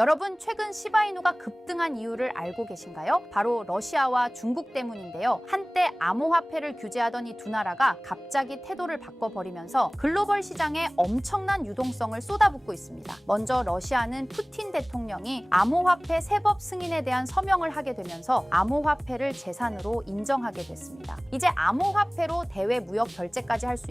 여러분 최근 시바이누가 급등한 이유를 알고 계신가요? 바로 러시아와 중국 때문인데요. 한때 암호화폐를 규제하던 이 두 나라가 갑자기 태도를 바꿔버리면서 글로벌 시장에 엄청난 유동성을 쏟아붓고 있습니다. 먼저 러시아는 푸틴 대통령이 암호화폐 세법 승인에 대한 서명을 하게 되면서 암호화폐를 재산으로 인정하게 됐습니다. 이제 암호화폐로 대외 무역 결제까지 할 수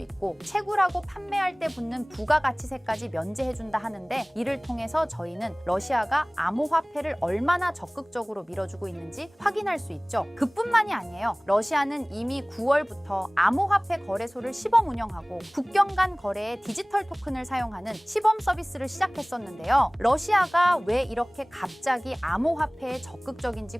있고 채굴하고 판매할 때 붙는 부가가치세까지 면제해준다 하는데 이를 통해서 저희는 러시아 가 암호화폐를 얼마나 적극적으로 밀어주고 있는지 확인할 수 있죠. 그뿐만이 아니에요. 러시아는 이미 9월부터 암호화폐 거래소를 시범 운영하고 국경 간 거래에 디지털 토큰을 사용하는 시범 서비스를 시작했었는데요. 러시아가 왜 이렇게 갑자기 암호화폐에 적극적인지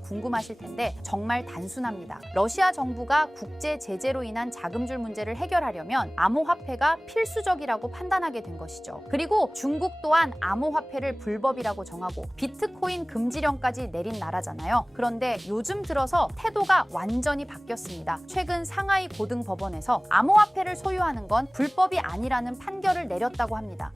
궁금하실 텐데 정말 단순합니다. 러시아 정부가 국제 제재로 인한 자금줄 문제를 해결하려면 암호화폐가 필수적이라고 판단하게 된 것이죠. 그리고 중국 또한 암호화폐를 불법이라고 정하고 비트코인 금지령까지 내린 나라잖아요. 그런데 요즘 들어서 태도가 완전히 바뀌었습니다. 최근 상하이 고등법원에서 암호화폐를 소유하는 건 불법이 아니라는 판결을 내렸다고 합니다.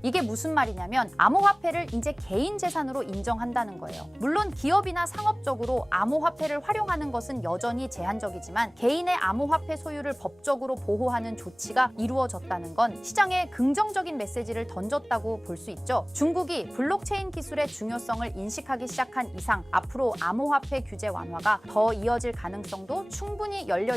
이게 무슨 말이냐면 암호화폐를 이제 개인 재산으로 인정한다는 거예요. 물론 기업이나 상업적으로 암호화폐를 활용하는 것은 여전히 제한적이지만 개인의 암호화폐 소유를 법적으로 보호하는 조치가 이루어졌다는 건 시장에 긍정적인 메시지를 던졌다고 볼 수 있죠. 중국이 블록체인 기술의 중요 성을 인식하기 시작한 이상 앞으로 암호화폐 규제 완화가 더 이어질 가능성도 충분히 열려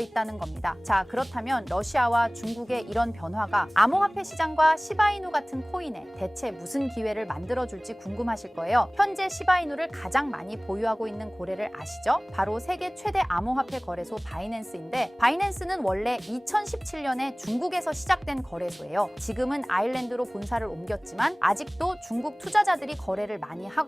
있다는 겁니다. 자, 그렇다면 러시아와 중국의 이런 변화가 암호화폐 시장과 시바이누 같은 코인에 대체 무슨 기회를 만들어 줄지 궁금하실 거예요. 현재 시바이누를 가장 많이 보유하고 있는 고래를 아시죠? 바로 세계 최대 암호화폐 거래소 바이낸스인데 바이낸스는 원래 2017년에 중국에서 시작된 거래소예요. 지금은 아일랜드로 본사를 옮겼지만 아직도 중국 투자자들이 거래를 많이 하고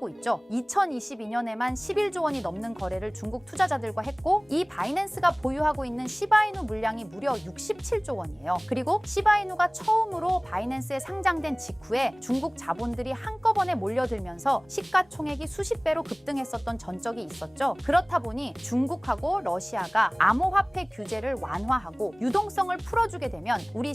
있죠. 2022년에만 11조 원이 넘는 거래를 중국 투자자들과 했고 이 바이낸스가 보유하고 있는 시바이누 물량이 무려 67조 원이에요. 그리고 시바이누가 처음으로 바이낸스에 상장된 직후에 중국 자본들이 한꺼번에 몰려들면서 시가총액이 수십 배로 급등했었던 전적이 있었죠. 그렇다 보니 중국하고 러시아가 암호화폐 규제를 완화하고 유동성을 풀어주게 되면 우리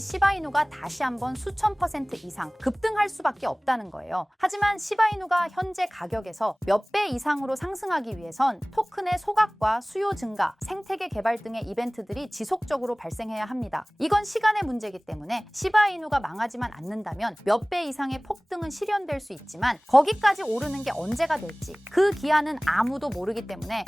시바이누가 다시 한번 수천 퍼센트 이상 급등할 수밖에 없다는 거예요. 하지만 시바이누가 현재 가격에서 몇 배 이상으로 상승하기 위해선 토큰의 소각과 수요 증가, 생태계 개발 등의 이벤트들이 지속적으로 발생해야 합니다. 이건 시간의 문제이기 때문에 시바이누가 망하지만 않는다면 몇 배 이상의 폭등은 실현될 수 있지만 거기까지 오르는 게 언제가 될지 그 기한은 아무도 모르기 때문에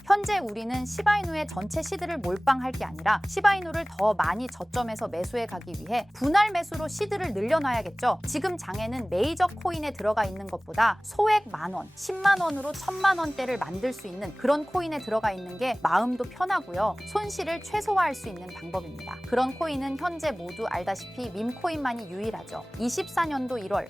현재 우리는 시바이누의 전체 시드를 몰빵할 게 아니라 시바이누를 더 많이 저점에서 매수해 가기 위해 분할 매수로 시드를 늘려놔야겠죠. 지금 장에는 메이저 코인에 들어가 있는 것보다 소액 만 원, 10만 원으로 천만 원대를 만들 수 있는 그런 코인에 들어가 있는 게 마음도 편하고요. 손실을 최소화할 수 있는 방법입니다. 그런 코인은 현재 모두 알다시피 밈코인만이 유일하죠. 24년도 1월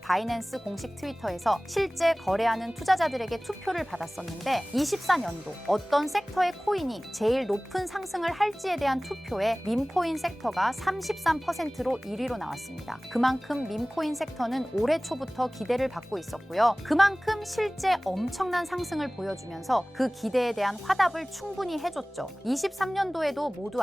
바이낸스 공식 트위터에서 실제 거래하는 투자자들에게 투표를 받았었는데 24년도 어떤 섹터의 코인이 제일 높은 상승을 할지에 대한 투표에 밈코인 섹터가 33%로 1위로 나왔습니다. 그만큼 밈코인 섹터는 올해 초부터 기대를 받고 있었고요. 그만큼 실제 엄청난 상승을 보여주면서 그 기대에 대한 화답을 충분히 해줬죠. 23년도에도 모두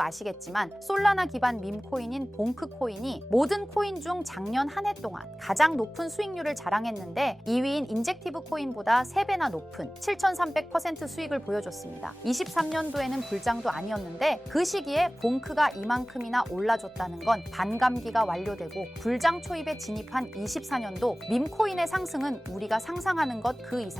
아시겠지만 솔라나 기반 밈코인인 봉크코인이 모든 코인 중 작년 한 해 동안 가장 높은 수익률을 자랑했는데 2위인 인젝티브 코인보다 3배나 높은 7,300% 수익을 보여줬습니다. 23년도에는 불장도 아니었는데 그 시기에 봉크가 이만큼이나 올라줬다는 건 반감기가 완료되고 불장 초입에 진입한 24년도 밈코인의 상승은 우리가 상상하는 것 그 이상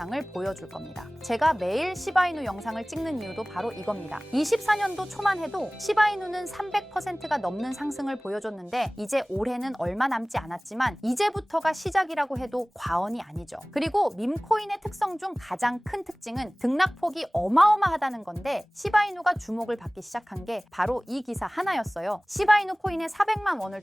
을 보여줄 겁니다. 제가 매일 시바이누 영상을 찍는 이유도 바로 이겁니다. 24년도 초만 해도 시바이누는 300%가 넘는 상승을 보여줬는데 이제 올해는 얼마 남지 않았지만 이제부터가 시작이라고 해도 과언이 아니죠. 그리고 밈코인의 특성 중 가장 큰 특징은 등락폭이 어마어마하다는 건데 시바이누가 주목을 받기 시작한 게 바로 이 기사 하나였어요. 시바이누 코인에 400만 원을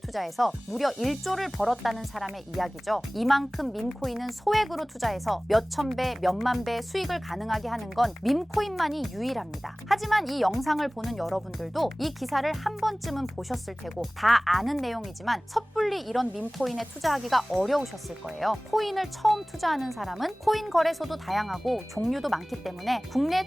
투자해서 무려 1조를 벌었다는 사람의 이야기죠. 이만큼 밈코인은 소액으로 투자해서 몇천 배, 몇만 배 수익을 가능하게 하는 건 밈코인만이 유일합니다. 하지만 이 영상을 보는 여러분들도 이 기사를 한 번쯤은 보셨을 테고 다 아는 내용이지만 섣불리 이런 밈코인에 투자하기가 어려우셨을 거예요. 코인을 처음 투자하는 사람은 코인 거래소도 다양하고 종류도 많기 때문에 국내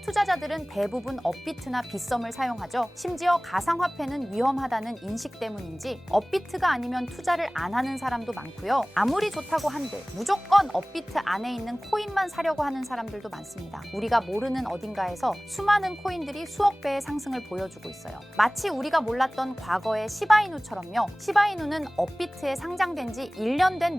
투자자들은 대부분 업비트나 빗썸을 사용하죠. 심지어 가상화폐는 위험하다는 인식 때문인지 업비트가 아니면 투자를 안 하는 사람도 많고요. 아무리 좋다고 한들 무조건 업비트 안에 있는 코인만 사려고 하려고 하는 사람들도 많습니다. 우리가 모르는 어딘가에서 수많은 코인들이 수억 배의 상승을 보여주고 있어요. 마치 우리가 몰랐던 과거의 시바이누처럼요. 시바이누는 업비트에 상장된 지 1년 된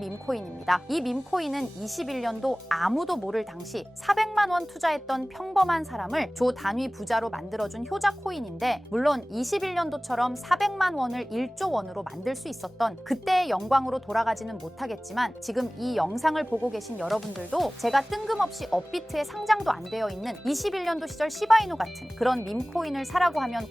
밈코인입니다. 이 밈코인은 21년도 아무도 모를 당시 400만 원 투자했던 평범한 사람을 조 단위 부자로 만들어준 효자 코인인데 물론 21년도처럼 400만 원을 1조 원으로 만들 수 있었던 그때의 영광으로 돌아가지는 못하겠지만 지금 이 영상을 보고 계신 여러분들도 제가 뜬금 없이 업비트에 상장도 안 되어 있는 21년도 시절 시바이누 같은 그런 밈코인을 사라고 하면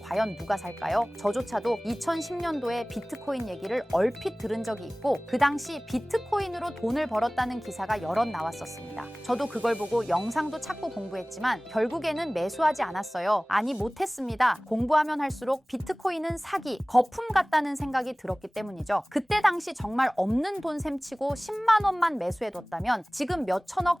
과연 누가 살까요? 저조차도 2010년도에 비트코인 얘기를 얼핏 들은 적이 있고 그 당시 비트코인으로 돈을 벌었다는 기사가 여럿 나왔었습니다. 저도 그걸 보고 영상도 찾고 공부했지만 결국에는 매수하지 않았어요. 아니 못했습니다. 공부하면 할수록 비트코인은 사기, 거품 같다는 생각이 들었기 때문이죠. 그때 당시 정말 없는 돈 셈치고 10만 원만 매수해뒀다면 지금 몇 천억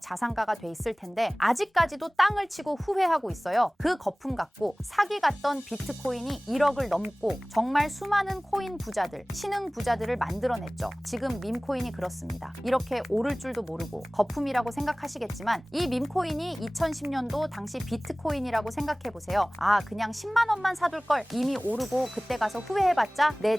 자산가가 돼 있을 텐데 아직까지도 땅을 치고 후회하고 있어요. 그 거품 같고 사기 같던 비트코인이 1억을 넘고 정말 수많은 코인 부자들, 신흥 부자들을 만들어냈죠. 지금 밈코인이 그렇습니다. 이렇게 오를 줄도 모르고 거품이라고 생각하시겠지만 이 밈코인이 2010년도 당시 비트코인이라고 생각해 보세요. 아, 그냥 10만 원만 사둘 걸 이미 오르고 그때 가서 후회해봤자 내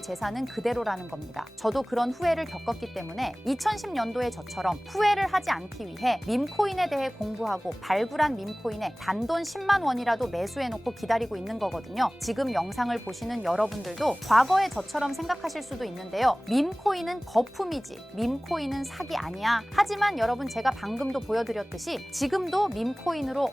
재산은 그대로라는 겁니다. 저도 그런 후회를 겪었기 때문에 2010년도에 저처럼 후회를 하지 않기 위해 밈코인에 대해 공부하고 발굴한 밈코인에 단돈 10만 원이라도 매수해놓고 기다리고 있는 거거든요. 지금 영상을 보시는 여러분들도 과거의 저처럼 생각하실 수도 있는데요. 밈코인은 거품이지, 밈코인은 사기 아니야. 하지만 여러분 제가 방금도 보여드렸듯이 지금도 밈코인으로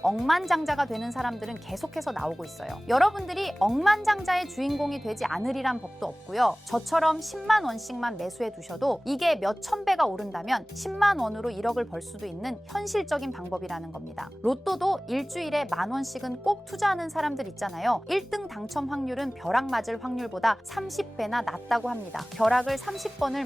억만장자가 되는 사람들은 계속해서 나오고 있어요. 여러분들이 억만장자의 주인공이 되지 않으리란 법도 없고요. 저처럼 10만 원씩만 매수해 두셔도 이게 몇 천 배가 오른다면 10만 원으로 1억을 벌 수도 있는 현실 적인 방법이라는 겁니다. 로또도 일주일에 만 원씩은 꼭 투자하는 사람들 있잖아요. 1등 당첨 확률은 벼락 맞을 확률보다 30배나 낮다고 합니다. 벼락을 30번을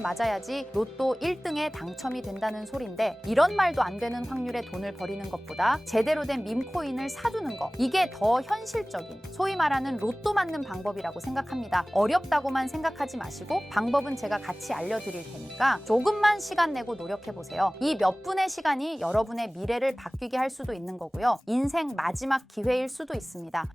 맞아야지 로또 1등에 당첨이 된다는 소린데 이런 말도 안 되는 확률의 돈을 버리는 것보다 제대로 된 밈코인을 사두는 거 이게 더 현실적인 소위 말하는 로또 맞는 방법이라고 생각합니다. 어렵다고만 생각하지 마시고 방법은 제가 같이 알려드릴 테니까 조금만 시간 내고 노력해 보세요. 이 몇 분의 시간이 여러분의 미래 를 바뀌게 할 수도 있는 거고요. 인생 마지막 기회일 수도 있습니다.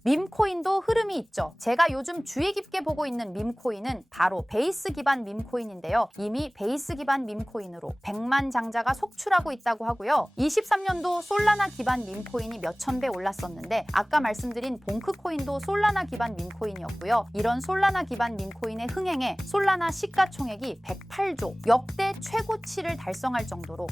밈코인도 흐름이 있죠. 제가 요즘 주의 깊게 보고 있는 밈코인은 바로 베이스 기반 밈코인인데요. 이미 베이스 기반 밈코인으로 100만 장자가 속출하고 있다고 하고요. 23년도 솔라나 기반 밈코인이 몇천 배 올랐었는데 아까 말씀드린 봉크코인도 솔라나 기반 밈코인이었고요. 이런 솔라나 기반 밈코인의 흥행에 솔라나 시가총액이 108조 역대 최고치를 달성할 정도로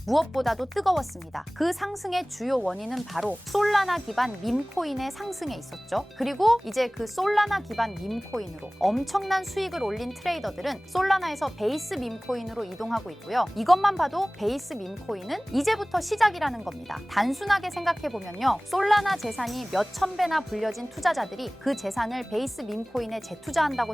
무엇보다도 뜨거웠습니다. 그 상 승의 주요 원인은 바로 솔라나 기반 밈코인의 상승에 있었죠. 그리고 이제 그 솔라나 기반 밈코인으로 엄청난 수익을 올린 트레이더들은 솔라나에서 베이스 밈코인으로 이동하고 있고요. 이것만 봐도 베이스 밈코인은 이제부터 시작이라는 겁니다. 단순하게 생각해 보면요. 솔라나 재산이 몇천 배나 불려진 투자자들이 그 재산을 베이스 밈코인에 재투자한다고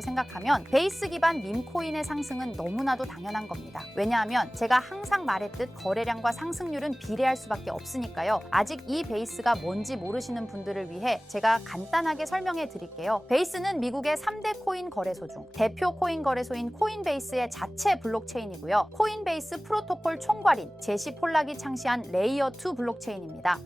생각하면 베이스 기반 밈코인의 상승은 너무나도 당연한 겁니다. 왜냐하면 제가 항상 말했듯 거래량과 상승률은 비례할 수밖에 없 으니까요. 아직 이 베이스가 뭔지 모르시는 분들을 위해 제가 간단하게 설명해 드릴게요. 베이스는 미국의 3대 코인 거래소 중 대표 코인 거래소인 코인베이스의 자체 블록체인이고요. 코인베이스 프로토콜 총괄인 제시 폴락이 창시한 레이어 2 블록체인입니다.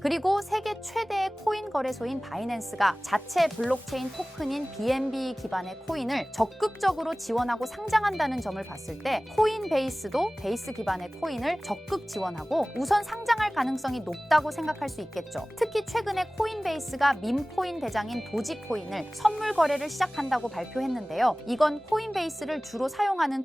그리고 세계 최대의 코인 거래소인 바이낸스가 자체 블록체인 토큰인 BNB 기반의 코인을 적극적으로 지원하고 상장한다는 점을 봤을 때 코인베이스도 베이스 기반의 코인을 적극 지원하고 우선 상장할 가능성이 높 다고 생각할 수 있겠죠. 특히 최근에 코인베이스가 밈코인 대장인 도지코인을 선물 거래를 시작한다고 발표했는데요. 이건 코인베이스를 주로 사용하는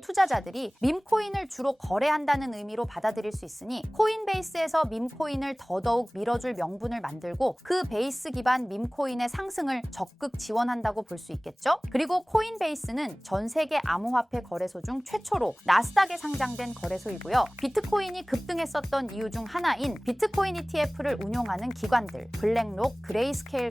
투자자들이 밈코인을 주로 거래한다는 의미로 받아들일 수 있으니 코인베이스에서 밈코인을 더더욱 밀어줄 명분을 만들고 그 베이스 기반 밈코인의 상승을 적극 지원한다고 볼 수 있겠죠. 그리고 코인베이스는 전 세계 암호화폐 거래소 중 최초로 나스닥에 상장된 거래소이고요. 비트코인이 급등했었던 이유 중 하나인 비트코인 ETF를 운용하는 기관들, 블랙록, 그레이스케일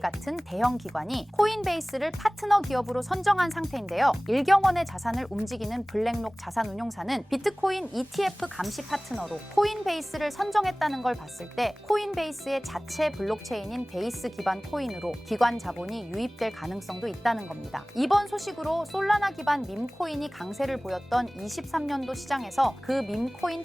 같은 대형 기관이 코인베이스를 파트너 기업으로 선정한 상태인데요. 일경원의 자산을 움직이는 블랙록 자산 운용사는 비트코인 ETF 감시 파트너로 코인베이스를 선정했다는 걸 봤을 때 코인베이스의 자체 블록체인인 베이스 기반 코인으로 기관 자본이 유입될 가능성도 있다는 겁니다. 이번 소식으로 솔라나 기반 밈코인이 강세를 보였던 23년도 시장에서 그 밈코인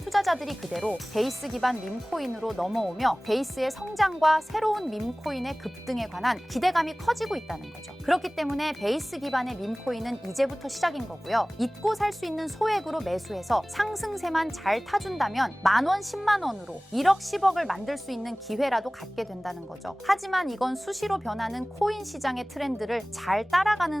투자자들이 그대로 베이스 기반 밈코인으로 넘어오면 있으며 베이스의 성장과 새로운 밈코인의 급등에 관한 기대감이 커지고 있다는 거죠. 그렇기 때문에 베이스 기반의 밈코인은 이제부터 시작인 거고요. 잊고 살 수 있는 소액으로 매수해서 상승세만 잘 타준다면 만 원, 10만 원으로 1억, 10억을 만들 수 있는 기회라도 갖게 된다는 거죠. 하지만 이건 수시로 변하는 코인 시장의 트렌드를 잘 따라가는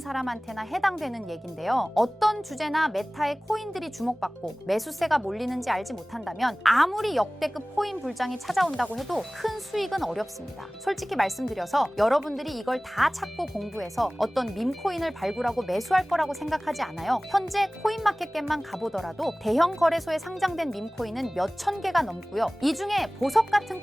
사람한테나 해당되는 얘긴데요. 어떤 주제나 메타의 코인들이 주목받고 매수세가 몰리는지 알지 못한다면 아무리 역대급 코인 불장이 찾아온다고 해도 큰 수익은 어렵습니다. 솔직히 말씀드려서 여러분들이 이걸 다 찾고 공부해서 어떤 밈코인을 발굴하고 매수할 거라고 생각하지 않아요. 현재 코인마켓겟만 가보더라도 대형 거래소에 상장된 밈코인은 몇 천 개가 넘고요. 이 중에 보석 같은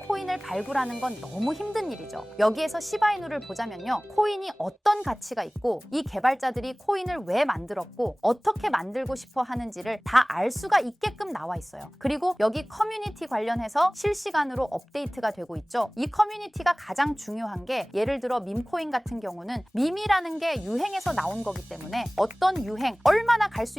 코인을 발굴하는 건 너무 힘든 일이죠. 여기에서 시바이누를 보자면요. 코인이 어떤 가치가 있고 이 개발자들이 코인을 왜 만들었고 어떻게 만들고 싶어 하는지를 다 알 수가 있게끔 나와 있어요. 그리고 여기 커뮤니티 관련해서 실시간으로 업데이트 가 되고 있죠. 이 커뮤니티가 가장 중요한 게 예를 들어 밈코인 같은 경우는 밈이라는 게 유행에서 나온 거기 때문에 어떤 유행, 얼마나 갈 수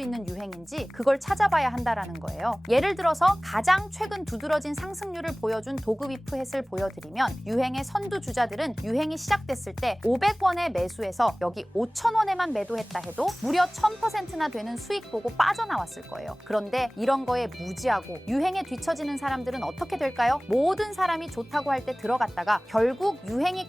있는 유행인지 그걸 찾아봐야 한다라는 거예요. 예를 들어서 가장 최근 두드러진 상승률을 보여준 도그위프 햇을 보여드리면 유행의 선두 주자들은 유행이 시작됐을 때 500원에 매수해서 여기 5,000원에만 매도했다 해도 무려 1000%나 되는 수익 보고 빠져나왔을 거예요. 그런데 이런 거에 무지하고 유행에 뒤처지는 사람들은 어떻게 될까요? 모든 사람 이 좋다고 할 때 들어갔다가 결국 유행이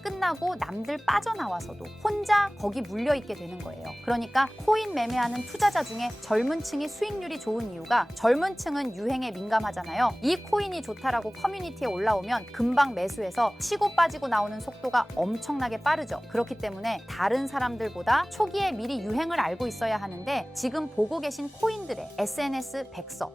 끝나고 남들 빠져나와서도 혼자 거기 물려 있게 되는 거예요. 그러니까 코인 매매하는 투자자 중에 젊은 층이 수익률이 좋은 이유가 젊은 층은 유행에 민감하잖아요. 이 코인이 좋다라고 커뮤니티에 올라오면 금방 매수해서 치고 빠지고 나오는 속도가 엄청나게 빠르죠. 그렇기 때문에 다른 사람들보다 초기에 미리 유행을 알고 있어야 하는데 지금 보고 계신 코인들의 SNS 백서,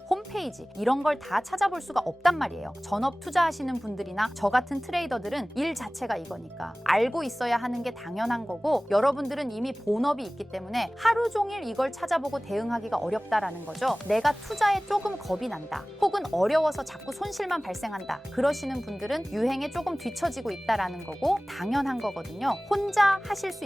홈페이지 이런 걸 다 찾아볼 수가 없단 말이에요. 전업 투자하시는 분들 이나 저 같은 트레이더들은 일 자체가 이거니까 알고 있어야 하는 게 당연한 거고 여러분들은 이미 본업이 있기 때문에 하루 종일 이걸 찾아보고 대응하기가 어렵다라는 거죠. 내가 투자에 조금 겁이 난다. 혹은 어려워서 자꾸 손실만 발생한다. 그러시는 분들은 유행에 조금 뒤처지고 있다라는 거고 당연한 거거든요. 혼자 하실 수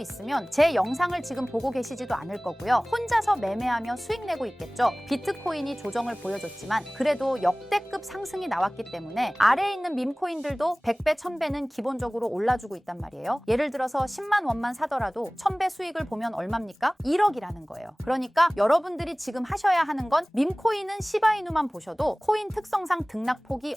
있으면 제 영상을 지금 보고 계시지도 않을 거고요. 혼자서 매매하며 수익 내고 있겠죠. 비트코인이 조정을 보여줬지만 그래도 역대급 상승이 나왔기 때문에 아래에 있는 밈코인 들도 100배, 1000배는 기본적으로 올라주고 있단 말이에요. 예를 들어서 10만 원만 사더라도 1000배 수익을 보면 얼마입니까? 1억이라는 거예요. 그러니까 여러분들이 지금 하셔야 하는 건 밈코인은 시바이누만 보셔도 코인 특성상 등락폭이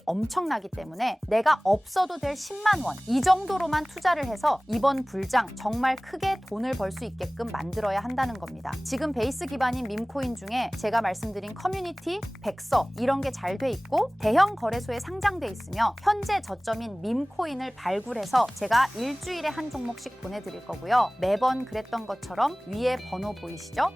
엄청나기 때문에 내가 없어도 될 10만 원 이 정도로만 투자를 해서 이번 불장 정말 크게 돈을 벌 수 있게끔 만들어야 한다는 겁니다. 지금 베이스 기반인 밈코인 중에 제가 말씀드린 커뮤니티, 백서 이런 게 잘 돼 있고 대형 거래소에 상장돼 있으며 현재 저점인 밈코인을 발굴해서 제가 일주일에 한 종목씩 보내드릴 거고요. 매번 그랬던 것처럼 위에 번호 보이시죠?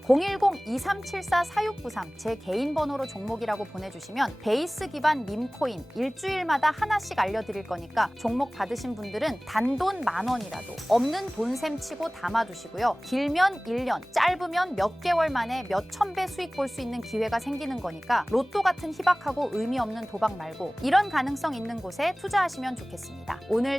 010-2374-4693 제 개인 번호로 종목이라고 보내주시면 베이스 기반 밈코인 일주일마다 하나씩 알려드릴 거니까 종목 받으신 분들은 단돈 만 원이라도 없는 돈셈 치고 담아두시고요. 길면 1년, 짧으면 몇 개월 만에 몇 천 배 수익 볼 수 있는 기회가 생기는 거니까 로또 같은 희박하고 의미 없는 도박 말고 이런 가능성 있는 곳에 투자하시면 좋겠습니다. 오늘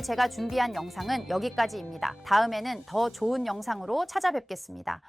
제가 준비한 영상은 여기까지입니다. 다음에는 더 좋은 영상으로 찾아뵙겠습니다.